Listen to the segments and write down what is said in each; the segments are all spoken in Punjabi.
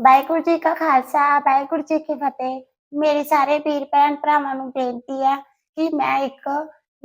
ਵਾਹਿਗੁਰੂ ਜੀ ਕਾ ਖਾਲਸਾ, ਵਾਹਿਗੁਰੂ ਜੀ ਕੀ ਫਤਿਹ। ਮੇਰੇ ਸਾਰੇ ਵੀਰ ਭੈਣ ਭਰਾਵਾਂ ਨੂੰ ਬੇਨਤੀ ਹੈ ਕਿ ਮੈਂ ਇੱਕ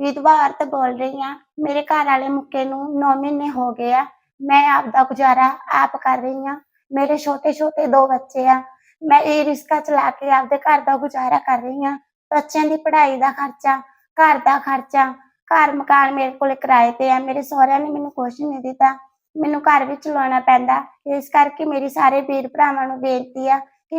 ਵਿਧਵਾ ਔਰਤ ਬੋਲ ਰਹੀ ਹਾਂ। ਮੇਰੇ ਘਰ ਵਾਲੇ ਮੁੱਕੇ ਨੂੰ 9 ਮਹੀਨੇ ਹੋ ਗਏ ਆ। ਮੈਂ ਆਪ ਦਾ ਗੁਜ਼ਾਰਾ ਆਪ ਕਰ ਰਹੀ ਹਾਂ। ਮੇਰੇ ਛੋਟੇ ਛੋਟੇ ਦੋ ਬੱਚੇ ਆ। ਮੈਂ ਇਹ ਰਿਸਕਾ ਚਲਾ ਕੇ ਆਪਦੇ ਘਰ ਦਾ ਗੁਜ਼ਾਰਾ ਕਰ ਰਹੀ ਹਾਂ। ਬੱਚਿਆਂ ਦੀ ਪੜ੍ਹਾਈ ਦਾ ਖਰਚਾ, ਘਰ ਦਾ ਖਰਚਾ, ਘਰ ਮਕਾਨ ਮੇਰੇ ਕੋਲ ਕਿਰਾਏ ਤੇ ਆ। ਮੇਰੇ ਸਹੁਰਿਆਂ ਨੇ ਮੈਨੂੰ ਕੁਛ ਨਹੀਂ ਦਿੱਤਾ। ਮੈਨੂੰ ਘਰ ਵੀ ਚਲਾਉਣਾ ਪੈਂਦਾ। ਇਸ ਕਰਕੇ ਮੇਰੀ ਸਾਰੇ ਵੀਰ ਭਰਾਵਾਂ ਨੂੰ ਬੇਨਤੀ ਆ ਕਿ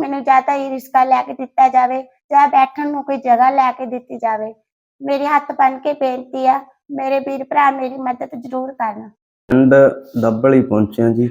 ਮੈਨੂੰ ਜਾਂ ਤਾਂ ਇਹ ਰਿਸਕਾ ਲੈ ਕੇ ਦਿੱਤਾ ਜਾਵੇ ਜਾਂ ਬੈਠਣ ਨੂੰ ਕੋਈ ਜਗ੍ਹਾ ਲੈ ਕੇ ਦਿੱਤੀ ਜਾਵੇ। ਮੇਰੇ ਹੱਥ ਬੰਨ ਕੇ ਬੇਨਤੀ ਆ, ਮੇਰੇ ਵੀਰ ਭਰਾ ਮੇਰੀ ਮਦਦ ਜ਼ਰੂਰ ਕਰਨ। ਪਿੰਡ ਦੱਬਲ ਹੀ ਪਹੁੰਚਿਆ ਜੀ।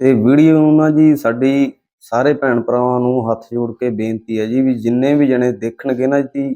ਤੇ ਵੀਡੀਓ ਨੂੰ ਨਾ ਜੀ ਸਾਡੀ ਸਾਰੇ ਭੈਣ ਭਰਾਵਾਂ ਨੂੰ ਹੱਥ ਜੋੜ ਕੇ ਬੇਨਤੀ ਹੈ ਜੀ ਵੀ ਜਿੰਨੇ ਵੀ ਜਣੇ ਦੇਖਣਗੇ ਨਾ ਜੀ,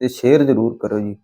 ਤੇ ਸ਼ੇਅਰ ਜ਼ਰੂਰ ਕਰੋ ਜੀ।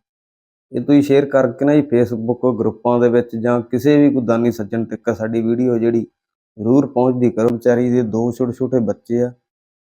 ਇਹ ਤੁਸੀਂ ਸ਼ੇਅਰ ਕਰਕੇ ਨਾ ਜੀ ਫੇਸਬੁੱਕ ਗਰੁੱਪਾਂ ਦੇ ਵਿੱਚ ਜਾਂ ਕਿਸੇ ਵੀ ਕੋਈ ਦਾਨੀ ਸੱਜਣ ਤੱਕ ਸਾਡੀ ਵੀਡੀਓ ਜਿਹੜੀ ਜ਼ਰੂਰ ਪਹੁੰਚਦੀ ਕਰੋ। ਵਿਚਾਰੀ ਦੇ ਦੋ ਛੋਟੇ ਛੋਟੇ ਬੱਚੇ ਆ।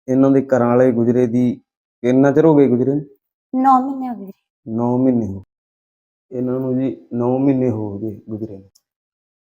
ਇਹਨਾਂ ਦੇ ਘਰਾਂ ਵਾਲੇ ਗੁਜਰੇ ਦੀ ਕਿੰਨਾ ਚਿਰ ਹੋ ਗਏ ਗੁਜਰੇ 9 ਮਹੀਨੇ ਹੋ ਗਏ। 9 ਮਹੀਨੇ ਹੋ ਇਹਨਾਂ ਨੂੰ ਜੀ 9 ਮਹੀਨੇ ਹੋ ਗਏ ਗੁਜ਼ਰੇ ਨੂੰ।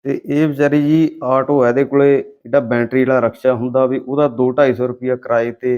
ਤੇ ਇਹ ਵਿਚਾਰੀ ਜੀ ਆਟੋ ਹੈ ਇਹਦੇ ਕੋਲੇ ਜਿਹੜਾ ਬੈਟਰੀ ਵਾਲਾ ਰਕਸ਼ਾ ਹੁੰਦਾ ਵੀ ਉਹਦਾ 2-250 ਰੁਪਿਆ ਕਿਰਾਏ ਤੇ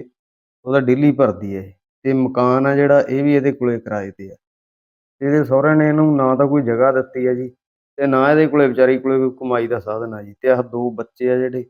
ਉਹਦਾ ਡੇਲੀ ਭਰਦੀ ਹੈ। ਤੇ ਮਕਾਨ ਆ ਜਿਹੜਾ ਇਹ ਵੀ ਇਹਦੇ ਕੋਲੇ ਕਿਰਾਏ ਤੇ ਆ। ਇਹਦੇ ਸਹੁਰੇ ਨੇ ਇਹਨੂੰ ਨਾ ਤਾਂ ਕੋਈ ਜਗ੍ਹਾ ਦਿੱਤੀ ਹੈ ਜੀ ਤੇ ਨਾ ਇਹਦੇ ਕੋਲੇ ਵਿਚਾਰੀ ਕੋਲੇ ਕੋਈ ਕਮਾਈ ਦਾ ਸਾਧਨ ਆ ਜੀ ਤੇ ਆਹ ਦੋ ਬੱਚੇ ਆ ਜਿਹੜੇ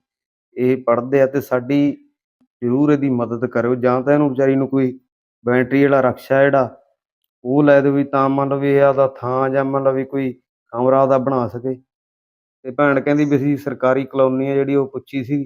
ਇਹ ਪੜ੍ਹਦੇ ਆ ਤੇ ਸਾਡੀ ਜ਼ਰੂਰ ਇਹਦੀ ਮਦਦ ਕਰਿਓ ਜਾਂ ਤਾਂ ਇਹਨੂੰ ਵਿਚਾਰੀ ਨੂੰ ਕੋਈ ਬੈਟਰੀ ਵਾਲਾ ਰਕਸ਼ਾ ਜਿਹੜਾ ਉਹ ਲੈ ਦੇ ਵੀ ਤਾਂ ਮੰਨ ਲਓ ਵੀ ਇਹ ਆਪਦਾ ਥਾਂ ਜਾਂ ਮੰਨ ਲਓ ਵੀ ਕੋਈ ਕਮਰਾ ਉਹਦਾ ਬਣਾ ਸਕੇ। ਤੇ ਭੈਣ ਕਹਿੰਦੀ ਵੀ ਅਸੀਂ ਸਰਕਾਰੀ ਕਲੋਨੀ ਆ ਜਿਹੜੀ ਉਹ ਪੁੱਛੀ ਸੀ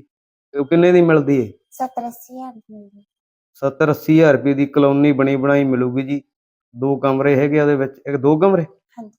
ਤੇ ਉਹ ਕਿੰਨੇ ਦੀ ਮਿਲਦੀ ਏ? 70 ਹਜ਼ਾਰ ਦੀ ਮਿਲਦੀ। 70 80 ਹਜ਼ਾਰ ਰੁਪਏ ਦੀ ਕਲੋਨੀ ਬਣੀ ਬਣਾਈ ਮਿਲੂਗੀ ਜੀ। ਦੋ ਕਮਰੇ ਹੈਗੇ ਆ ਉਹਦੇ ਵਿੱਚ ਇੱਕ ਦੋ ਕਮਰੇ? ਹਾਂਜੀ।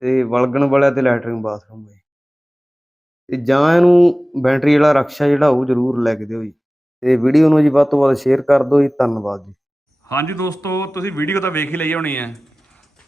ਤੇ ਵਲਗਣ ਵਾਲਾ ਤੇ ਲੈਟਰਿੰਗ ਬਾਥਰੂਮ ਹੈ ਤੇ ਜਾਂ ਇਹਨੂੰ ਬੈਟਰੀ ਵਾਲਾ ਰਕਸ਼ਾ ਜਿਹੜਾ ਉਹ ਜ਼ਰੂਰ ਲੈ ਕੇ ਦਿਓ ਜੀ। ਤੇ ਵੀਡੀਓ ਨੂੰ ਜੀ ਵੱਧ ਤੋਂ ਵੱਧ ਸ਼ੇਅਰ ਕਰ ਦਿਓ ਜੀ। ਧੰਨਵਾਦ ਜੀ। ਹਾਂਜੀ ਦੋਸਤੋ ਤੁਸੀਂ ਵੀਡੀਓ ਤਾਂ ਵੇਖ ਹੀ ਲਈ ਹੋਣੀ ਹੈ।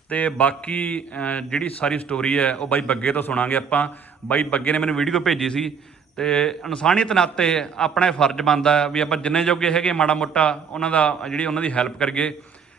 ਤੇ ਬਾਕੀ ਅਹ, ਜਿਹੜੀ ਸਾਰੀ ਸਟੋਰੀ ਹੈ ਉਹ ਬਾਈ ਬੱਗੇ ਤੋਂ ਸੁਣਾਂਗੇ ਆਪਾਂ। ਬਾਈ ਬੱਗੇ ਨੇ ਮੈਨੂੰ ਵੀਡੀਓ ਭੇਜੀ ਸੀ। ਤੇ ਇਨਸਾਨੀਅਤ ਨਾਤੇ ਆਪਣਾ ਇਹ ਫਰਜ਼ ਬਣਦਾ ਹੈ ਵੀ ਆਪਾਂ ਜਿੰਨੇ ਜੋਗੇ ਹੈਗੇ ਮਾੜਾ ਮੋਟਾ ਉਹਨਾਂ ਦਾ ਜਿਹੜੀ ਉਹਨਾਂ ਦੀ ਹੈਲਪ ਕਰੀਏ।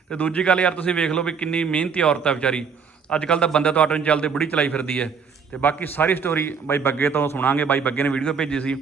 ਤੇ ਦੂਜੀ ਗੱਲ ਯਾਰ ਤੁਸੀਂ ਵੇਖ ਲਓ ਵੀ ਕਿੰਨੀ ਮਿਹਨਤੀ ਔਰਤ ਹੈ ਵਿਚਾਰੀ। ਅੱਜ ਕੱਲ ਤਾਂ ਬੰਦੇ ਤੋਂ ਆਟੋ ਨਹੀਂ ਚੱਲਦੇ ਬੁੜੀ ਚਲਾਈ ਫਿਰਦੀ ਹੈ। ਤੇ ਬਾਕੀ ਸਾਰੀ ਸਟੋਰੀ ਬਾਈ ਬੱਗੇ ਤੋਂ ਸੁਣਾਂਗੇ। ਬਾਈ ਬੱਗੇ ਨੇ ਵੀਡੀਓ ਭੇਜੀ ਸੀ।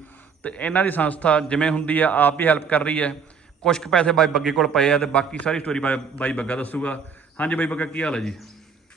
ਤੇ ਇਹਨਾਂ ਦੀ ਸੰਸਥਾ ਜਿਵੇਂ ਹੁੰਦੀ ਆ ਆਪ ਹੀ ਹੈਲਪ ਕਰ ਰਹੀ ਹੈ। ਕੁਝ ਕੁ ਪੈਸੇ ਬਾਈ ਬੱਗੇ ਕੋਲ ਪਏ ਆ ਤੇ ਬਾਕੀ ਸਾਰੀ ਸਟੋਰੀ ਬਾਈ ਬਾਈ ਬੱਗਾ ਦੱਸੂਗਾ। ਹਾਂਜੀ ਬਾਈ ਬੱਗਾ ਕੀ ਹਾਲ ਹੈ ਜੀ?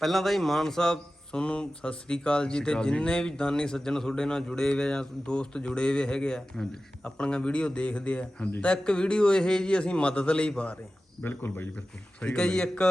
ਪਹਿਲਾਂ ਤਾਂ ਜੀ ਮਾਨ ਸਾਹਿਬ ਤੁਹਾਨੂੰ ਸਤਿ ਸ੍ਰੀ ਅਕਾਲ ਜੀ। ਤੇ ਜਿੰਨੇ ਵੀ ਦਾਨੀ ਸੱਜਣ ਤੁਹਾਡੇ ਨਾਲ ਜੁੜੇ ਹੋਏ ਜਾਂ ਦੋਸਤ ਜੁੜੇ ਹੋਏ ਹੈਗੇ ਆ ਹਾਂਜੀ। ਆਪਣੀਆਂ ਵੀਡੀਓ ਦੇਖਦੇ ਆ। ਤਾਂ ਇੱਕ ਵੀਡੀਓ ਇਹ ਜੀ ਅਸੀਂ ਮਦਦ ਲਈ ਪਾ ਰਹੇ ਹਾਂ। ਬਿਲਕੁਲ ਬਾਈ ਬਿਲਕੁਲ। ਸਹੀ ਠੀਕ ਹੈ ਜੀ ਇੱਕ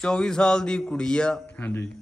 24 ਸਾਲ ਦੀ ਕੁੜੀ ਆ। ਹਾਂਜੀ।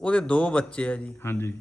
ਉਹਦੇ ਦੋ ਬੱਚੇ ਆ ਜੀ। ਹਾਂਜੀ।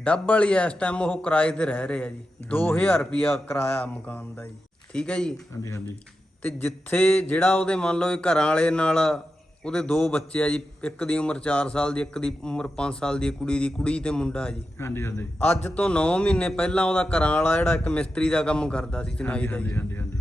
ਡੱਬ ਵਾਲੀ ਇਸ ਟਾਈਮ ਉਹ ਕਿਰਾਏ ਤੇ ਰਹਿ ਰਹੇ ਆ ਜੀ। 2000 ਰੁਪਿਆ ਕਿਰਾਇਆ ਮਕਾਨ ਦਾ ਜੀ। ਠੀਕ ਹੈ ਜੀ? ਹਾਂਜੀ ਹਾਂਜੀ। ਤੇ ਜਿੱਥੇ ਜਿਹੜਾ ਉਹਦੇ ਮੰਨ ਲਓ ਇਹ ਘਰਾਂ ਵਾਲੇ ਨਾਲ ਉਹਦੇ ਦੋ ਬੱਚੇ ਆ ਜੀ ਇੱਕ ਦੀ ਉਮਰ 4 ਸਾਲ ਦੀ ਇੱਕ ਦੀ ਉਮਰ 5 ਸਾਲ ਦੀ ਕੁੜੀ ਦੀ ਕੁੜੀ ਤੇ ਮੁੰਡਾ ਜੀ। ਹਾਂਜੀ ਹਾਂਜੀ। ਅੱਜ ਤੋਂ 9 ਮਹੀਨੇ ਪਹਿਲਾਂ ਉਹਦਾ ਘਰਾਂ ਵਾਲਾ ਜਿਹੜਾ ਇੱਕ ਮਿਸਤਰੀ ਦਾ ਕੰਮ ਕਰਦਾ ਸੀ ਚਨਾਈ ਦਾ ਜੀ। ਹਾਂਜੀ ਹਾਂਜੀ।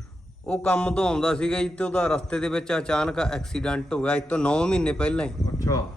ਉਹ ਕੰਮ ਤੋਂ ਆਉਂਦਾ ਸੀਗਾ ਜੀ ਤੇ ਉਹਦਾ ਰਸਤੇ ਦੇ ਵਿੱਚ ਅਚਾਨਕ ਐਕਸੀਡੈਂਟ ਹੋ ਗਿਆ ਤੋਂ 9 ਮਹੀਨੇ ਪਹਿਲਾਂ ਹੀ। ਅੱਛਾ।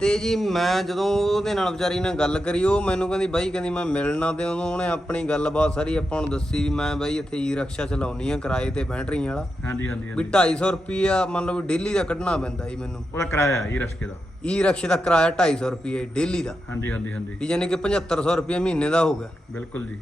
ਤੇ ਜੀ ਮੈਂ ਜਦੋਂ ਉਹਦੇ ਨਾਲ ਵਿਚਾਰੀ ਨਾਲ ਗੱਲ ਕਰੀ ਉਹ ਮੈਨੂੰ ਕਹਿੰਦੀ ਬਾਈ ਕਹਿੰਦੀ ਮੈਂ ਮਿਲਣਾ ਤੇ ਉਹਨੂੰ ਉਹਨੇ ਆਪਣੀ ਗੱਲਬਾਤ ਸਾਰੀ ਆਪਾਂ ਨੂੰ ਦੱਸੀ ਵੀ ਮੈਂ ਬਾਈ ਇੱਥੇ ਈ ਰਕਸ਼ਾ ਚਲਾਉਣੀ ਆ ਕਿਰਾਏ ਤੇ ਬੈਟਰੀ ਵਾਲਾ। ਹਾਂਜੀ ਹਾਂਜੀ ਵੀ ਹਾਂਜੀ। 250 ਰੁਪਿਆ ਮੰਨ ਲਓ ਵੀ ਡੇਲੀ ਦਾ ਕੱਢਣਾ ਪੈਂਦਾ ਜੀ ਮੈਨੂੰ। ਉਹਦਾ ਕਿਰਾਇਆ ਇਹ ਰਸ਼ਕੇ ਦਾ? ਈ ਰਕਸ਼ੇ ਦਾ ਕਿਰਾਇਆ 250 ਰੁਪਏ ਡੇਲੀ ਦਾ। ਹਾਂਜੀ ਹਾਂਜੀ ਹਾਂਜੀ। ਵੀ ਯਾਨੀ ਕਿ 7500 ਰੁਪਏ ਮਹੀਨੇ ਦਾ ਹੋ ਗਿਆ। ਬਿਲਕੁਲ ਜੀ।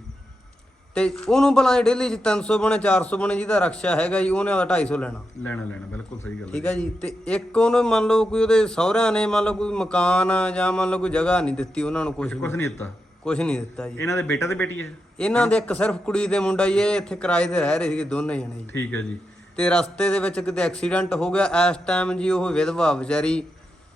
ਤੇ ਉਹਨੂੰ ਭਲਾ ਡੇਲੀ ਚ 300 ਬਣੇ 400 ਬਣੇ ਜਿਹਦਾ ਰਕਸ਼ਾ ਹੈਗਾ ਜੀ ਉਹਨੇ ਉਹਦਾ 250 ਲੈਣਾ। ਲੈਣਾ ਲੈਣਾ ਬਿਲਕੁਲ ਸਹੀ ਗੱਲ ਹੈ ਠੀਕ ਹੈ ਜੀ। ਤੇ ਇੱਕ ਉਹਨੂੰ ਮੰਨ ਲਓ ਕੋਈ ਉਹਦੇ ਸਹੁਰਿਆਂ ਨੇ ਮੰਨ ਲਓ ਕੋਈ ਮਕਾਨ ਜਾਂ ਮੰਨ ਲਓ ਕੋਈ ਜਗ੍ਹਾ ਨਹੀਂ ਦਿੱਤੀ ਉਹਨਾਂ ਨੂੰ ਕੁਝ ਕੁਝ ਨਹੀਂ ਦਿੱਤਾ? ਕੁਝ ਨਹੀਂ ਦਿੱਤਾ ਜੀ। ਇਹਨਾਂ ਦੇ ਬੇਟਾ ਤੇ ਬੇਟੀ ਹੈ? ਇਹਨਾਂ ਦੇ ਇੱਕ ਸਿਰਫ ਕੁੜੀ ਤੇ ਮੁੰਡਾ ਹੀ ਇਹ ਇੱਥੇ ਕਿਰਾਏ ਤੇ ਰਹਿ ਰਹੇ ਸੀਗੇ ਦੋਨੇ ਜਣੇ ਜੀ। ਠੀਕ ਹੈ ਜੀ। ਤੇ ਰਸਤੇ ਦੇ ਵਿੱਚ ਕਿਤੇ ਐਕਸੀਡੈਂਟ ਹੋ ਗਿਆ ਇਸ ਟਾਈਮ ਜੀ ਉਹ ਵਿਧਵਾ ਵਿਚਾਰੀ।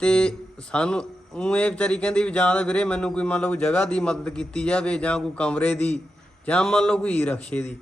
ਤੇ ਸਾਨੂੰ ਉਹ ਇਹ ਵਿਚਾਰੀ ਕਹਿੰਦੀ ਵੀ ਜਾਂ ਤਾਂ ਵੀਰੇ ਮੈਨੂੰ ਕੋਈ ਮੰਨ ਲਓ ਜਗ੍ਹਾ ਦੀ ਮਦਦ ਕੀਤੀ ਜਾਵੇ ਜਾਂ ਕੋਈ ਕਮਰੇ ਦੀ। ਜਾਂ ਮੰਨ ਲਓ ਕੋਈ ਰਕਸ਼ੇ ਦੀ।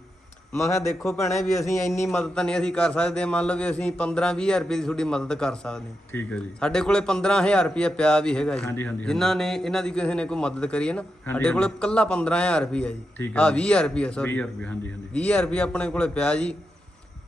ਮੈਂ ਕਿਹਾ ਦੇਖੋ ਭੈਣੇ ਵੀ ਅਸੀਂ ਇੰਨੀ ਮਦਦ ਤਾਂ ਨਹੀਂ ਅਸੀਂ ਕਰ ਸਕਦੇ। ਮੰਨ ਲਓ ਵੀ ਅਸੀਂ 15 20000 ਰੁਪਏ ਦੀ ਤੁਹਾਡੀ ਮਦਦ ਕਰ ਸਕਦੇ। ਹਾਂ ਠੀਕ ਹੈ ਜੀ। ਸਾਡੇ ਕੋਲੇ 15000 ਰੁਪਏ ਪਿਆ ਵੀ ਹੈਗਾ ਜੀ। ਜਿਨ੍ਹਾਂ ਨੇ ਇਹਨਾਂ ਦੀ ਕਿਸੇ ਨੇ ਕੋਈ ਮਦਦ ਕਰੀ ਹੈ ਨਾ ਸਾਡੇ ਕੋਲੇ ਕੱਲਾ 15000 ਰੁਪਏ ਜੀ। ਆ 20000 ਰੁਪਏ ਸੌਰੀ 20000 ਰੁਪਏ ਹਾਂਜੀ ਹਾਂਜੀ। 20000 ਰੁਪਏ ਆਪਣੇ ਕੋਲੇ ਪਿਆ ਜੀ।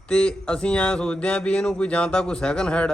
ਤੇ ਅਸੀਂ ਐ ਸੋਚਦੇ ਆਂ ਵੀ ਇਹਨੂੰ ਕੋਈ ਜਾਂ ਤਾਂ ਕੋਈ ਸੈਕੰਡ ਹੈਂਡ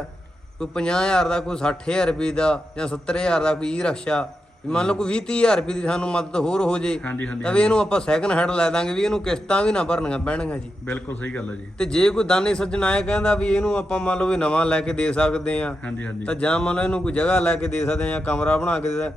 ਕੋਈ 50000 ਦਾ ਕੋਈ 60000 ਰੁਪਏ ਦਾ ਜਾਂ 70000 ਦਾ ਕੋਈ ਈ ਰਕਸ਼ਾ ਵੀ ਮੰਨ ਲਓ ਕੋਈ 20 30000 ਰੁਪਏ ਦੀ ਸਾਨੂੰ ਮਦਦ ਹੋਰ ਹੋ ਜੇ ਹਾਂਜੀ ਹਾਂਜੀ ਤਾਂ ਵੀ ਇਹਨੂੰ ਆਪਾਂ ਸੈਕੰਡ ਹੈਂਡ ਲੈ ਦਾਂਗੇ ਵੀ ਇਹਨੂੰ ਕਿਸ਼ਤਾਂ ਵੀ ਨਾ ਭਰਨੀਆਂ ਪੈਣਗੀਆਂ ਜੀ। ਬਿਲਕੁਲ ਸਹੀ ਗੱਲ ਹੈ ਜੀ। ਤੇ ਜੇ ਕੋਈ ਦਾਨੀ ਸੱਜਣ ਆਇਆ ਕਹਿੰਦਾ ਵੀ ਇਹਨੂੰ ਆਪਾਂ ਮੰਨ ਲਓ ਵੀ ਨਵਾਂ ਲੈ ਕੇ ਦੇ ਸਕਦੇ ਆ ਹਾਂਜੀ ਹਾਂਜੀ। ਤਾਂ ਜਾਂ ਮੰਨ ਲਓ ਇਹਨੂੰ ਕੋਈ ਜਗ੍ਹਾ ਲੈ ਕੇ ਦੇ ਸਕਦੇ ਆ ਕਮਰਾ ਬਣਾ ਕੇ ਦੇ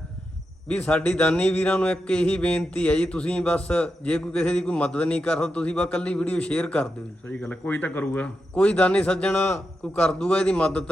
ਵੀ ਸਾਡੀ ਦਾਨੀ ਵੀਰਾਂ ਨੂੰ ਇੱਕ ਇਹੀ ਬੇਨਤੀ ਹੈ ਜੀ ਤੁਸੀਂ ਬਸ ਜੇ ਕੋਈ ਕਿਸੇ ਦੀ ਕੋਈ ਮਦਦ ਨਹੀਂ ਕਰ ਸਕਦਾ ਤੁਸੀਂ ਬਸ ਕੱਲੀ ਵੀਡੀਓ ਸ਼ੇਅਰ ਕਰ ਦਿਓ ਸਹੀ ਗੱਲ ਕੋਈ ਤਾਂ ਕਰੂਗਾ। ਕੋਈ ਦਾਨੀ ਸੱਜਣ ਕੋਈ ਕਰ ਦੂਗਾ ਇਹਦੀ ਮਦਦ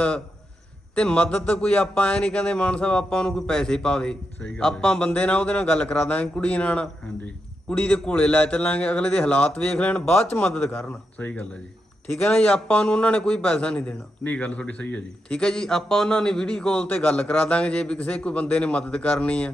ਤੇ ਮਦਦ ਕੋਈ ਆਪਾਂ ਐ ਨਹੀਂ ਕਹਿੰਦੇ ਮਾਨ ਸਾਹਿਬ ਆਪਾਂ ਨੂੰ ਕੋਈ ਪੈਸੇ ਪਾਵੇ। ਸਹੀ ਗੱਲ ਆਪਾਂ ਬੰਦੇ ਨਾਲ ਉਹਦੇ ਨਾਲ ਗੱਲ ਕਰਾ ਦਾਂਗੇ ਕੁੜੀ ਨਾਲ। ਹਾਂਜੀ। ਕੁੜੀ ਦੇ ਕੋਲੇ ਲੈ ਚੱਲਾਂਗੇ ਅਗਲੇ ਦੇ ਹਾਲਾਤ ਵੇਖ ਲੈਣ ਬਾਅਦ ਚ ਮਦਦ ਕਰਨ। ਸਹੀ ਗੱਲ ਹੈ ਜੀ। ਠੀਕ ਹੈ ਨਾ ਜੀ ਆਪਾਂ ਨੂੰ ਉਹਨਾਂ ਨੇ ਕੋਈ ਪੈਸਾ ਨਹੀਂ ਦੇਣਾ। ਨਹੀਂ ਗੱਲ ਤੁਹਾਡੀ ਸਹੀ ਹੈ ਜੀ। ਠੀਕ ਹੈ ਜੀ ਆਪਾਂ ਉਹਨਾਂ ਨੇ ਵੀਡੀਓ ਕਾਲ ਤੇ ਗੱਲ ਕਰਾ ਦਾਂਗੇ ਜੇ ਵੀ ਕਿਸੇ ਕੋਈ ਬੰਦੇ ਨੇ ਮਦਦ ਕਰਨੀ ਆ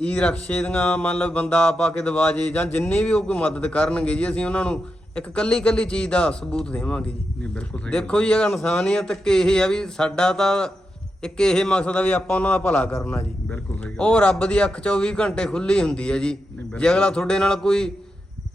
ਈ ਰਕਸ਼ੇ ਦੀਆਂ ਮੰਨ ਲਓ ਬੰਦਾ ਆਪ ਕੇ ਦਵਾ ਜੇ ਜਾਂ ਜਿੰਨੀ ਵੀ ਉਹ ਕੋਈ ਮਦਦ ਕਰਨਗੇ ਜੀ ਅਸੀਂ ਉਹਨਾਂ ਨੂੰ ਇੱਕ ਕੱਲੀ ਕੱਲੀ ਚੀਜ਼ ਦਾ ਸਬੂਤ ਦੇਵਾਂਗੇ ਜੀ। ਨਹੀਂ ਬਿਲਕੁਲ ਸਹੀ ਦੇਖੋ ਜੀ ਇਹ ਇਨਸਾਨੀਅਤ ਕਿ ਇਹ ਆ ਵੀ ਸਾਡਾ ਤਾਂ ਇੱਕ ਇਹ ਮਕਸਦ ਆ ਵੀ ਆਪਾਂ ਉਹਨਾਂ ਦਾ ਭਲਾ ਕਰਨਾ ਜੀ। ਬਿਲਕੁਲ ਸਹੀ ਉਹ ਰੱਬ ਦੀ ਅੱਖ 24 ਘੰਟੇ ਖੁੱਲੀ ਹੁੰਦੀ ਹੈ ਜੀ। ਜੇ ਅਗਲਾ ਤੁਹਾਡੇ ਨਾਲ ਕੋਈ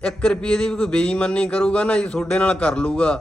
1 ਰੁਪਏ ਦੀ ਵੀ ਕੋਈ ਬੇਈਮਾਨੀ ਕਰੂਗਾ ਨਾ ਜੀ ਤੁਹਾਡੇ ਨਾਲ ਕਰ ਲੂਗਾ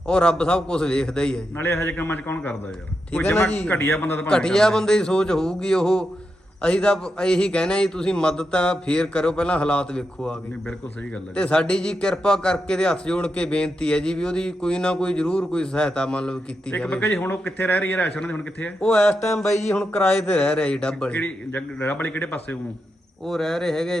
ਉਹ ਰੱਬ ਸਭ ਕੁਝ ਵੇਖਦਾ ਹੀ ਹੈ ਜੀ। ਨਾਲੇ ਇਹੋ ਜਿਹੇ ਕੰਮਾਂ 'ਚ ਕੌਣ ਕਰਦਾ ਯਾਰ? ਠੀਕ ਕੋਈ ਹੈ ਨਾ ਜਮਾ ਜੀ। ਘਟੀਆ ਬੰਦਾ ਤਾਂ ਘਟੀਆ ਬੰਦੇ ਦੀ ਸੋਚ ਹੋਊਗੀ ਉਹ। ਅਸੀਂ ਤਾਂ ਇਹੀ ਕਹਿੰਦੇ ਆ ਜੀ ਤੁਸੀਂ ਮਦਦ ਤਾਂ ਫੇਰ ਕਰੋ ਪਹਿਲਾਂ ਹਾਲਾਤ ਵੇਖੋ ਆ ਕੇ। ਨਹੀਂ ਬਿਲਕੁਲ ਸਹੀ ਗੱਲ ਹੈ ਤੇ ਸਾਡੀ ਜੀ ਕਿਰਪਾ ਕਰਕੇ ਦੇ ਹੱਥ ਜੋੜ ਕੇ ਬੇਨਤੀ ਹੈ ਜੀ ਵੀ ਉਹਦੀ ਕੋਈ ਨਾ ਕੋਈ ਜ਼ਰੂਰ ਕੋਈ ਸਹਾਇਤਾ ਮੰਨ ਲਓ ਕੀਤੀ ਇੱਕ ਜਾਵੇ। ਬੱਗਾ ਜੀ ਹੁਣ ਉਹ ਕਿੱਥੇ ਰਹਿ ਰਹੀ ਹੈ ਰਾਸ਼ਨ ਉਹਨਾਂ ਦੀ ਹੁਣ ਕਿੱਥੇ ਹੈ? ਉਹ ਇਸ ਟਾਈਮ ਬਾਈ ਜੀ ਹੁਣ ਕਿਰਾਏ ਤੇ ਰਹਿ ਰਿਹਾ ਜੀ ਡੱਬਲ ਕਿਹੜੀ ਜਗ- ਰੱਬ ਵਾਲੀ ਕਿਹੜੇ ਪਾਸੇ ਉਹਨੂੰ ਉਹ ਰਹਿ ਰਹੇ ਹੈਗੇ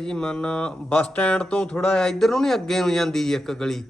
ਜੀ ਮੰਨ ਬੱਸ ਸਟੈਂਡ ਤੋਂ ਥੋੜਾ ਜਿਹਾ ਇੱਧਰ ਨੂੰ ਨਹੀਂ ਅੱਗੇ ਨੂੰ ਜਾਂਦੀ ਜੀ ਇੱਕ ਗਲੀ।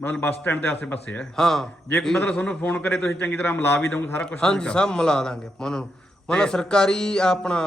ਮਤਲਬ ਬੱਸ ਸਟੈਂਡ ਦੇ ਆਸੇ ਪਾਸੇ ਹੈ? ਹਾਂ ਜੇ ਮਤਲਬ ਤੁਹਾਨੂੰ ਫੋਨ ਕਰੇ ਤੁਸੀਂ ਚੰਗੀ ਤਰ੍ਹਾਂ ਮਿਲਾ ਵੀ ਦੋਗੇ ਸਾਰਾ ਕੁਝ ਹਾਂਜੀ ਸਭ ਮਿਲਾ ਦਾਂਗੇ ਆਪਾਂ ਉਹਨਾਂ ਨੂੰ। ਮਤਲਬ ਸਰਕਾਰੀ ਆਪਣਾ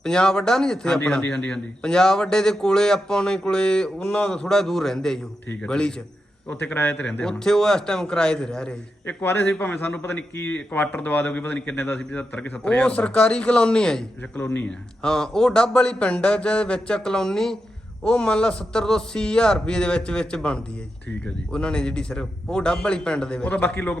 ਪੰਜਾਬ ਵੱਡਾ ਨਹੀਂ ਜਿੱਥੇ ਹਾਂਜੀ ਆਪਣਾ? ਹਾਂਜੀ ਹਾਂਜੀ ਹਾਂਜੀ। ਪੰਜਾਬ ਵੱਡੇ ਦੇ ਕੋਲੇ ਆਪਾਂ ਨੇ ਕੋਲੇ ਉਹਨਾਂ ਤੋਂ ਥੋੜਾ ਦੂਰ ਰਹਿੰਦੇ ਜੀ ਉਹ ਠੀਕ ਹੈ ਗਲੀ 'ਚ। ਉੱਥੇ ਕਿਰਾਏ ਤੇ ਰਹਿੰਦੇ ਹੁਣ। ਉੱਥੇ ਉਹ ਇਸ ਟਾਈਮ ਕਿਰਾਏ ਤੇ ਰਹਿ ਰਹੇ ਜੀ। ਇੱਕ ਵਾਰੇ ਸੀ ਭਾਵੇਂ ਸਾਨੂੰ ਪਤਾ ਨਹੀਂ ਕੀ ਕੁਆਟਰ ਦਵਾ ਦੋਗੇ ਪਤਾ ਨਹੀਂ ਕਿੰਨੇ ਦਾ ਸੀ 75 ਕਿ 70 ਉਹ ਸਰਕਾਰੀ ਕਲੋਨੀ ਹੈ ਜੀ। ਅੱਛਾ ਕਲੋਨੀ ਹੈ। ਹਾਂ ਉਹ ਡੱਬ ਵਾਲੀ ਪਿੰਡ ਹੈ ਜਿਹਦੇ ਵਿੱਚ ਆ ਕਲੋਨੀ ਉਹ ਮੰਨ ਲਾ 70 ਤੋਂ 80 ਹਜ਼ਾਰ ਰੁਪਏ ਦੇ ਵਿੱਚ ਵਿੱਚ ਬਣਦੀ ਹੈ ਜੀ। ਠੀਕ ਹੈ ਜੀ। ਉਹਨਾਂ ਨੇ ਜਿਹੜੀ ਸਿਰਫ ਉਹ ਡੱਬ ਵਾਲੀ ਪਿੰਡ ਦੇ ਉਹ ਵਿੱਚ। ਤਾਂ ਬਾਕੀ ਲੋਕ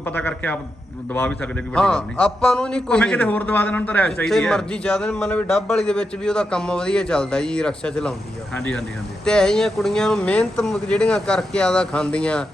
ਪਤਾ ਕਰਕੇ ਆਪ ਦਵਾ ਵੀ ਸਕਦੇ ਕੋਈ ਵੱਡੀ ਗੱਲ ਹਾਂ ਨਹੀਂ। ਆਪਾਂ ਨੂੰ ਨਹੀਂ ਕੋਈ ਭਾਵੇਂ ਕਿਤੇ ਹੋਰ ਦਵਾ ਦੇਣ ਨੂੰ ਤਾਂ ਰਹਿਸ਼ ਚਾਹੀਦੀ ਹੈ। ਮਰਜ਼ੀ ਚਾਹਦੇ ਮੰਨ ਵੀ ਡੱਬ ਵਾਲੀ ਦੇ ਵਿੱਚ ਵੀ ਉਹਦਾ ਕੰਮ ਵਧੀਆ ਚੱਲਦਾ ਜੀ ਰਕਸ਼ਾ ਚਲਾਉਂਦੀ ਆ। ਹਾਂਜੀ ਹਾਂਜੀ ਹਾਂਜੀ। ਤੇ ਜਿਹੀਆਂ ਕੁੜੀਆਂ ਨੂੰ ਮਿਹਨਤ ਮ- ਜਿਹੜੀਆਂ ਕਰਕੇ ਆਦਾ ਖਾਂਦੀਆਂ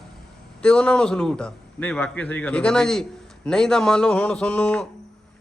ਤੇ ਉਹਨਾਂ ਨੂੰ ਸਲੂਟ ਆ। ਨਹੀਂ ਵਾਕਈ ਸਹੀ ਗੱਲ ਠੀਕ ਹੈ ਨਾ ਜੀ? ਨਹੀਂ ਤਾਂ ਮੰਨ ਲਓ ਹੁਣ ਤੁਹਾਨੂੰ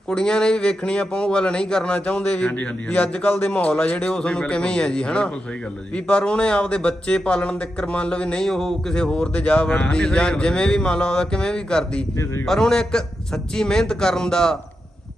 ਕੁੜੀਆਂ ਨੇ ਵੀ ਵੇਖਣੀ ਆਪਾਂ ਉਹ ਗੱਲ ਨਹੀਂ ਕਰਨਾ ਚਾਹੁੰਦੇ ਵੀ ਵੀ ਅੱਜ ਕੱਲ ਦੇ ਮਾਹੌਲ ਆ ਜਿਹੜੇ ਉਹ ਤੁਹਾਨੂੰ ਕਿਵੇਂ ਹੀ ਆ ਜੀ ਹਨਾ? ਬਿਲਕੁਲ ਸਹੀ ਗੱਲ ਹੈ ਜੀ। ਵੀ ਪਰ ਉਹਨੇ ਆਪਦੇ ਬੱਚੇ ਪਾਲਣ ਦੇ ਕਰ ਮੰਨ ਲਓ ਵੀ ਨਹੀਂ ਉਹ ਕਿਸੇ ਹੋਰ ਦੇ ਜਾ ਵੜਦੀ ਜਾਂ। ਜਿਵੇਂ ਵੀ ਮੰਨ ਲਓ ਕਿਵੇਂ ਵੀ ਕਰਦੀ ਪਰ ਉਹਨੇ ਇੱਕ ਸੱਚੀ ਮਿਹਨਤ ਕਰਨ ਦਾ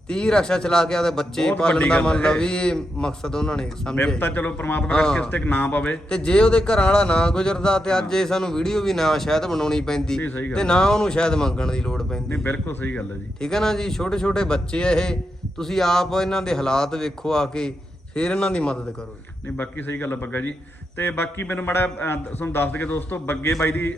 ਤੀਰ ਰਕਸ਼ਾ ਚਲਾ ਕੇ ਆਪਦੇ ਬੱਚੇ ਬਹੁਤ ਪਾਲਣ ਦਾ ਗੱਲ ਮੰਨ ਹੈ। ਵੀ ਮਕਸਦ ਉਹਨਾਂ ਨੇ ਸਮਝਿਆ ਮਿਹਨਤ ਤਾਂ ਚਲੋ ਪ੍ਰਮਾਤਮਾ ਦਾ ਕਿਸ ਤੇ ਨਾ ਪਵੇ। ਤੇ ਜੇ ਉਹਦੇ ਘਰ ਵਾਲਾ ਨਾ ਗੁਜ਼ਰਦਾ ਤੇ ਅੱਜ ਇਹ ਸਾਨੂੰ ਵੀਡੀਓ ਵੀ ਨਾ ਸ਼ਾਇਦ ਬਣਾਉਣੀ ਪੈਂਦੀ ਨਹੀਂ ਸਹੀ ਗੱਲ ਤੇ ਨਾ ਉਹਨੂੰ ਸ਼ਾਇਦ ਮੰਗਣ ਦੀ ਲੋੜ ਪੈਂਦੀ। ਨਹੀਂ ਬਿਲਕੁਲ ਸਹੀ ਗੱਲ ਹੈ ਜੀ। ਠੀਕ ਹੈ ਨਾ ਜੀ? ਛੋਟੇ ਛੋਟੇ ਬੱਚੇ ਆ ਇਹ। ਤੁਸੀਂ ਆਪ ਇਹਨਾਂ ਦੇ ਹਾਲਾਤ ਵੇਖੋ ਆ ਕੇ ਫਿਰ ਇਹਨਾਂ ਦੀ ਮਦਦ ਕਰੋ ਜੀ। ਨਹੀਂ ਬਾਕੀ ਸਹੀ ਗੱਲ ਹੈ ਬੱਗਾ ਜੀ। ਤੇ ਬਾਕੀ ਮੈਨੂੰ ਮੜਾ ਤੁਹਾਨੂੰ ਦੱਸ ਦਈਏ ਦੋਸਤੋ ਬੱਗੇ ਬਾਈ ਦੀ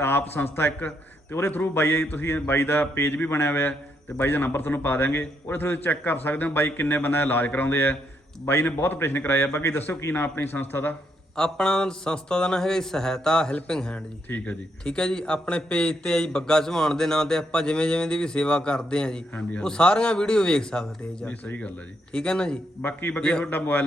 ਆਪ ਸੰਸਥਾ ਇੱਕ ਤੇ ਉਹਦੇ ਥਰੂ ਬਾਈ ਤੁਸੀਂ ਬਾਈ ਦਾ ਪੇਜ ਵੀ ਬਣਿਆ ਹੋਇਆ ਹੈ। ਤੇ ਬਾਈ ਦਾ ਨੰਬਰ ਤੁਹਾਨੂੰ ਪਾ ਦਿਆਂਗੇ। ਉਹਦੇ ਥਰੂ ਚੈੱਕ ਕਰ ਸਕਦੇ ਹੋ ਬਾਈ ਕਿੰਨੇ ਬੰਦਿਆਂ ਦਾ ਇਲਾਜ ਕਰਾਉਂਦੇ ਆ। ਬਾਈ ਨੇ ਬਹੁਤ ਆਪਰੇਸ਼ਨ ਕਰਾਏ ਆ। ਬਾਕੀ ਦੱਸੋ ਕੀ ਨਾਮ ਆਪਣੀ ਸੰਸਥਾ ਦਾ? ਆਪਣਾ ਸੰਸਥਾ ਦਾ ਨਾਮ ਹੈਗਾ ਜੀ ਸਹਾਇਤਾ ਹੈਲਪਿੰਗ ਹੈਂਡ ਜੀ। ਠੀਕ ਹੈ ਜੀ। ਠੀਕ ਹੈ ਜੀ ਆਪਣੇ ਪੇਜ ਤੇ ਆ ਜੀ ਬੱਗਾ ਚਮਾਨ ਦੇ ਨਾਂ ਤੇ ਆਪਾਂ ਜਿਵੇਂ ਜਿਵੇਂ ਦੀ ਵੀ ਸੇਵਾ ਕਰਦੇ ਆ ਜੀ ਹਾਂਜੀ ਉਹ ਸਾਰੀਆਂ ਵੀਡੀਓ ਵੇਖ ਸਕਦੇ ਆ ਜੀ ਹਾਂਜੀ ਸਹੀ ਗੱਲ ਹੈ ਜੀ। ਠੀਕ ਹੈ ਨਾ ਜੀ? ਬਾਕੀ ਬੱਗੇ ਤੁਹਾਡਾ ਮੋਬਾਈਲ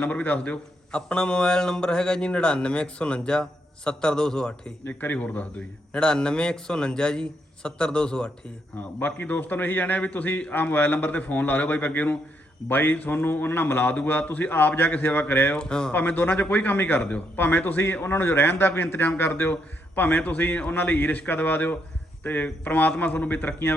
ਨੰਬਰ ਵੀ ਦੱਸ ਦਿਓ। ਆਪਣਾ ਮੋਬਾਈਲ ਨੰਬਰ ਹੈਗਾ ਜੀ 99149 70208 ਜੀ। ਇੱਕ ਵਾਰੀ ਹੋਰ ਦੱਸ ਦਿਓ ਜੀ। 99149 ਜੀ 70208 ਜੀ। ਹਾਂ ਬਾਕੀ ਦੋਸਤਾਂ ਨੂੰ ਇਹੀ ਜਾਣਿਆ ਵੀ ਤੁਸੀਂ ਆ ਮੋਬਾਈਲ ਨੰਬਰ ਤੇ ਫੋਨ ਲਾ ਲਿਓ ਬਾਈ ਬੱਗੇ ਨੂੰ। ਬਾਈ ਤੁਹਾਨੂੰ ਉਹਨਾਂ ਨਾਲ ਮਿਲਾ ਦੂਗਾ। ਤੁਸੀਂ ਆਪ ਜਾ ਕੇ ਸੇਵਾ ਕਰਿਆ ਹੋ। ਭਾਵੇਂ ਦੋਨਾਂ 'ਚ ਕੋਈ ਕੰਮ ਹੀ ਕਰ ਦਿਓ। ਭਾਵੇਂ ਤੁਸੀਂ ਉਹਨਾਂ ਨੂੰ ਜੋ ਰਹਿਣ ਦਾ ਕੋਈ ਇੰਤਜ਼ਾਮ ਕਰ ਦਿਓ। ਭਾਵੇਂ ਤੁਸੀਂ ਉਹਨਾਂ ਲਈ ਈ ਰਿਸ਼ਕਾ ਦਵਾ ਦਿਓ। ਤੇ ਪ੍ਰਮਾਤਮਾ ਤੁਹਾਨੂੰ ਵੀ ਤਰੱਕੀਆਂ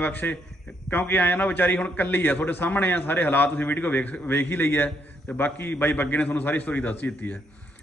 ਬਖਸ਼ੇ। ਕਿਉਂਕਿ ਆਇਆ ਨਾ ਵਿਚਾਰੀ ਹੁਣ ਕੱਲੀ ਆ ਤੁਹਾਡੇ ਸਾਹਮਣੇ ਆ। ਸਾਰੇ ਹਾਲਾਤ ਤੁਸੀਂ ਵੀਡੀਓ ਵੇਖ ਵੇਖ ਹੀ ਲਈ ਹੈ। ਤੇ ਬਾਕੀ ਬਾਈ ਬੱਗੇ ਨੇ ਤੁਹਾਨੂੰ ਸਾਰੀ ਸਟੋਰੀ ਦੱਸ ਦਿੱਤੀ ਹੈ।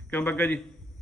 ਕਿਉਂ ਬੱਗਾ ਜੀ?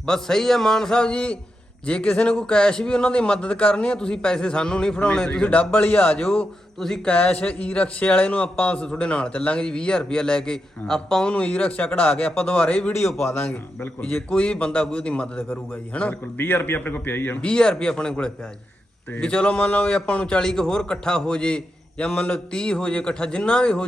ਬਸ ਸਹੀ ਹੈ ਮਾਨ ਸਾਹਿਬ ਜੀ। ਜੇ ਕਿਸੇ ਨੇ ਕੋਈ ਕੈਸ਼ ਵੀ ਉਹਨਾਂ ਦੀ ਮਦਦ ਕਰਨੀ ਹੈ ਤੁਸੀਂ ਪੈਸੇ ਸਾਨੂੰ ਨਹੀਂ ਫੜਾਉਣੇ ਤੁਸੀਂ ਡੱਬ ਵਾਲੀ ਆ ਜਾਓ। ਤੁਸੀਂ ਕੈਸ਼ ਈ ਰਕਸ਼ੇ ਵਾਲੇ ਨੂੰ ਆਪਾਂ ਤੁਹਾਡੇ ਨਾਲ ਚੱਲਾਂਗੇ ਜੀ 20000 ਰੁਪਇਆ ਲੈ ਕੇ। ਆਪਾਂ ਉਹਨੂੰ ਈ ਰਕਸ਼ਾ ਕਢਾ ਕੇ ਆਪਾਂ ਦੁਬਾਰੇ ਵੀਡੀਓ ਪਾ ਦਾਂਗੇ ਜੇ ਕੋਈ ਬੰਦਾ ਕੋਈ ਉਹਦੀ ਮਦਦ ਕਰੂਗਾ ਜੀ ਹਨਾ? ਬਿਲਕੁਲ। 20000 ਰੁਪਏ ਆਪਣੇ ਕੋਲ ਪਿਆ ਹੀ ਹੈ ਨਾ। 20000 ਰੁਪਇਆ ਆਪਣੇ ਕੋਲੇ ਪਿਆ ਜੀ। ਵੀ ਚਲੋ ਮੰਨ ਲਓ ਵੀ ਆਪਾਂ ਨੂੰ 40 ਕੁ ਹੋਰ ਇਕੱਠਾ ਹੋ ਜੇ ਜਾਂ ਮੰਨ ਲਓ 30 ਹੋ ਜੇ ਇਕੱਠਾ ਜਿੰਨਾ ਵੀ ਹੋ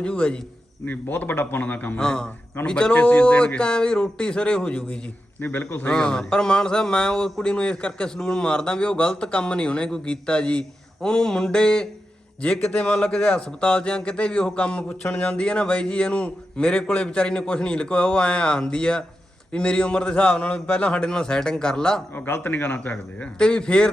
ਜਾਊਗਾ ਜੀ। ਨਹੀਂ ਬਹੁਤ ਵੱਡਾ ਪੁੰਨ ਦਾ ਕੰਮ ਹੈ। ਹਾਂ। ਵੀ ਚਲੋ ਇੱਕ ਐਂ ਵੀ ਰੋਟੀ ਸਰੇ ਹੋ ਜੂਗੀ ਜੀ। ਨਹੀਂ ਬਿਲਕੁਲ ਸਹੀ ਗੱਲ ਹਾਂ ਪਰ ਮਾਨ ਸਾਹਿਬ ਮੈਂ ਉਹ ਕੁੜੀ ਨੂੰ ਇਸ ਕਰਕੇ ਸਲੂਟ ਮਾਰਦਾ ਵੀ ਉਹ ਗਲਤ ਕੰਮ ਨਹੀਂ ਉਹਨੇ ਕੋਈ ਕੀਤਾ ਜੀ। ਉਹਨੂੰ ਮੁੰਡੇ ਜੇ ਕਿਤੇ ਮੰਨ ਲਓ ਕਿਸੇ ਹਸਪਤਾਲ 'ਚ ਜਾਂ ਕਿਤੇ ਵੀ ਉਹ ਕੰਮ ਪੁੱਛਣ ਜਾਂਦੀ ਹੈ ਨਾ ਬਾਈ ਜੀ ਇਹਨੂੰ ਮੇਰੇ ਕੋਲੇ ਵਿਚਾਰੀ ਨੇ ਕੁਝ ਨਹੀਂ ਲਿਖਿਆ ਉਹ ਐ ਆਂਦੀ ਆ ਵੀ ਮੇਰੀ ਉਮਰ ਦੇ ਹਿਸਾਬ ਨਾਲ ਪਹਿਲਾਂ ਸਾਡੇ ਨਾਲ ਸੈਟਿੰਗ ਕਰ ਲਾ। ਉਹ ਗਲਤ ਨਹੀਂ ਕਰਨਾ ਚਾਹਦੇ ਆ। ਤੇ ਵੀ ਫੇਰ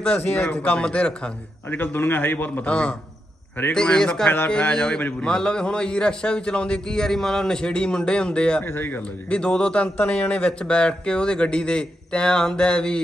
ਤਾਂ ਅਸੀਂ ਇੱਥੇ ਕੰਮ ਤੇ ਰੱਖਾਂਗੇ। ਅੱਜ ਕੱਲ ਦੁਨੀਆ ਹੈ ਹੀ ਬਹੁਤ ਮਤਲਬੀ ਹਰੇਕ ਤੇ ਨੂੰ ਇਸ ਐਂ ਦਾ ਫਾਇਦਾ ਉਠਾਇਆ ਜਾਵੇ ਮਜਬੂਰੀ ਮੰਨ ਲਓ ਵੀ ਹੁਣ ਈ ਰਿਕਸ਼ਾ ਵੀ ਚਲਾਉਂਦੇ ਕੀ ਯਾਰੀ ਮੰਨ ਲਓ ਨਸ਼ੇੜੀ ਮੁੰਡੇ ਹੁੰਦੇ ਆ। ਨਹੀਂ ਸਹੀ ਗੱਲ ਹੈ ਜੀ। ਵੀ ਦੋ ਦੋ ਤਿੰਨ ਤਿੰਨ ਜਣੇ ਵਿੱਚ ਬੈਠ ਕੇ ਉਹਦੇ ਗੱਡੀ ਦੇ ਤੇ ਆਂਦਾ ਵੀ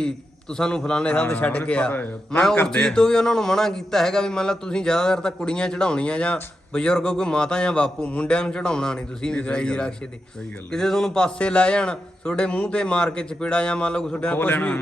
ਤੂੰ ਸਾਨੂੰ ਫਲਾਣੇ ਥਾਂ ਤੇ ਛੱਡ ਕੇ ਆ ਮੈਂ ਉਸ ਚੀਜ਼ ਤੋਂ ਵੀ ਉਹਨਾਂ ਨੂੰ ਮਨਾ ਕੀਤਾ ਹੈਗਾ ਵੀ ਮੰਨ ਲਾ ਤੁਸੀਂ ਜ਼ਿਆਦਾਤਰ ਤਾਂ ਕੁੜੀਆਂ ਚੜਾਉਣੀਆਂ ਜਾਂ ਬਜ਼ੁਰਗ ਕੋਈ ਮਾਤਾ ਜਾਂ ਬਾਪੂ ਮੁੰਡਿਆਂ ਨੂੰ ਚੜਾਉਣਾ ਨਹੀਂ ਤੁਸੀਂ ਦੇ। ਸਹੀ ਗੱਲ ਕਿਤੇ ਤੁਹਾਨੂੰ ਪਾਸੇ ਲੈ ਜਾਣ ਤੁਹਾਡੇ ਮੂੰਹ ਤੇ ਮਾਰ ਕੇ ਚਪੇੜਾ ਜਾਂ ਮੰਨ ਲਓ ਤੁਹਾਡੇ ਨਾਲ ਕੁਝ ਵੀ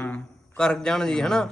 ਕਰ ਜਾਣ ਜੀ ਹਨਾ?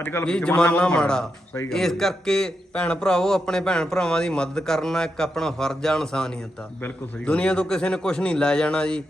ਅੱਜ ਕੱਲ ਜੀ ਜਮਾਨਾ ਮਾੜਾ ਇਸ ਕਰਕੇ ਭੈਣ ਭਰਾਵੋ ਆਪਣੇ ਭੈਣ ਭਰਾਵਾਂ ਦੀ ਮਦਦ ਕਰਨਾ ਇੱਕ ਆਪਣਾ ਫਰਜ਼ ਆ ਇਨਸਾਨੀਅਤ ਦਾ। ਬਿਲਕੁਲ ਸਹੀ ਦੁਨੀਆ ਤੋਂ ਕਿਸੇ ਨੇ ਕੁਝ ਨਹੀਂ ਲੈ ਜਾਣਾ ਜੀ।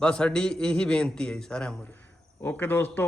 ਬਸ ਸਾਡੀ ਇਹੀ ਬੇਨਤੀ ਹੈ ਜੀ ਸਾਰਿਆਂ ਮੂਹਰੇ ਓਕੇ ਦੋਸਤੋ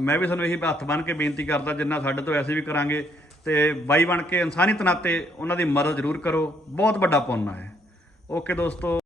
ਮੈਂ ਵੀ ਤੁਹਾਨੂੰ ਇਹੀ ਹੱਥ ਬੰਨ ਕੇ ਬੇਨਤੀ ਕਰਦਾ ਜਿੰਨਾ ਸਾਡੇ ਤੋਂ ਐਸੇ ਵੀ ਕਰਾਂਗੇ ਤੇ ਬਾਈ ਬਣ ਕੇ ਇਨਸਾਨੀਅਤ ਨਾਤੇ ਉਹਨਾਂ ਦੀ ਮਦਦ ਜ਼ਰੂਰ ਕਰੋ। ਬਹੁਤ ਵੱਡਾ ਪੁੰਨ ਹੈ। ਓਕੇ ਦੋਸਤੋ।